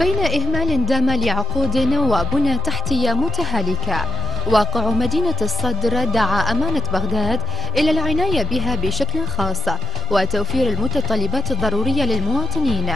بين إهمال دام لعقود وبنى تحتية متهالكة واقع مدينة الصدر دعا أمانة بغداد إلى العناية بها بشكل خاص وتوفير المتطلبات الضرورية للمواطنين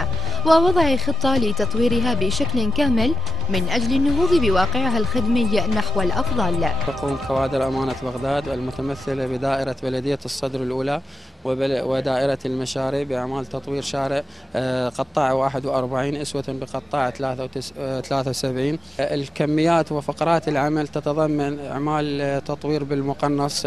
ووضع خطة لتطويرها بشكل كامل من أجل النهوض بواقعها الخدمي نحو الأفضل. تقوم كوادر أمانة بغداد المتمثلة بدائرة بلدية الصدر الأولى ودائرة المشاري بأعمال تطوير شارع آه، قطاع 41 أسوة بقطاع 73 الكميات وفقرات العمل تتضمن أعمال تطوير بالمقنص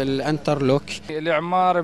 الانترلوك. الإعمار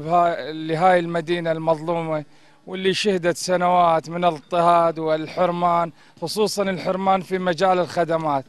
لهاي المدينة المظلومة واللي شهدت سنوات من الاضطهاد والحرمان خصوصا الحرمان في مجال الخدمات.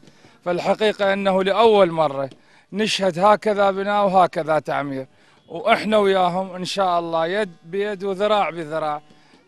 فالحقيقة أنه لأول مرة نشهد هكذا بناء وهكذا تعمير. وإحنا وياهم إن شاء الله يد بيد وذراع بذراع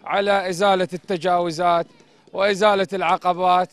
على إزالة التجاوزات وإزالة العقبات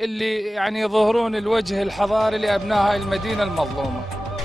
اللي يعني يظهرون الوجه الحضاري لابناء هاي المدينة المظلومة.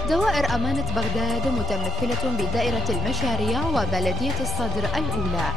دوائر أمانة بغداد متمثلة بدائرة المشاريع وبلدية الصدر الأولى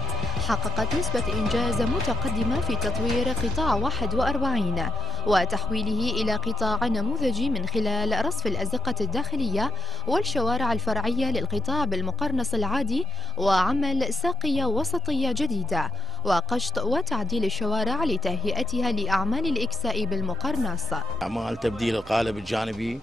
حققت نسبة إنجاز متقدمة في تطوير قطاع 41 وتحويله إلى قطاع نموذجي من خلال رصف الأزقة الداخلية والشوارع الفرعية للقطاع بالمقرنص العادي وعمل ساقية وسطية جديدة وقشط وتعديل الشوارع لتهيئتها لأعمال الإكساء بالمقرنص. أعمال تبديل القالب الجانبي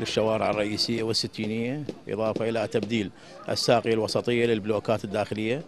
للشوارع الرئيسية والستينية إضافة إلى تبديل الساقية الوسطية للبلوكات الداخلية.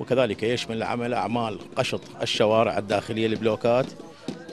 وكذلك يشمل العمل أعمال قشط الشوارع الداخلية للبلوكات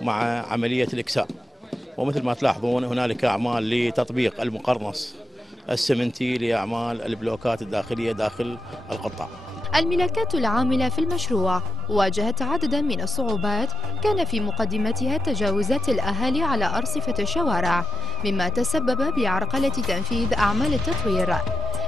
مع عملية الإكساء. ومثل ما تلاحظون هنالك أعمال لتطبيق المقرنص السمنتي لأعمال البلوكات الداخلية داخل القطاع. الملاكات العاملة في المشروع واجهت عددا من الصعوبات كان في مقدمتها تجاوزات الأهالي على أرصفة الشوارع مما تسبب بعرقلة تنفيذ أعمال التطوير.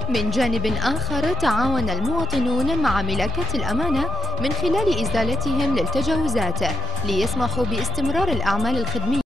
من جانب آخر تعاون المواطنون مع ملاكات الأمانة من خلال إزالتهم للتجاوزات ليسمحوا باستمرار الأعمال الخدمية.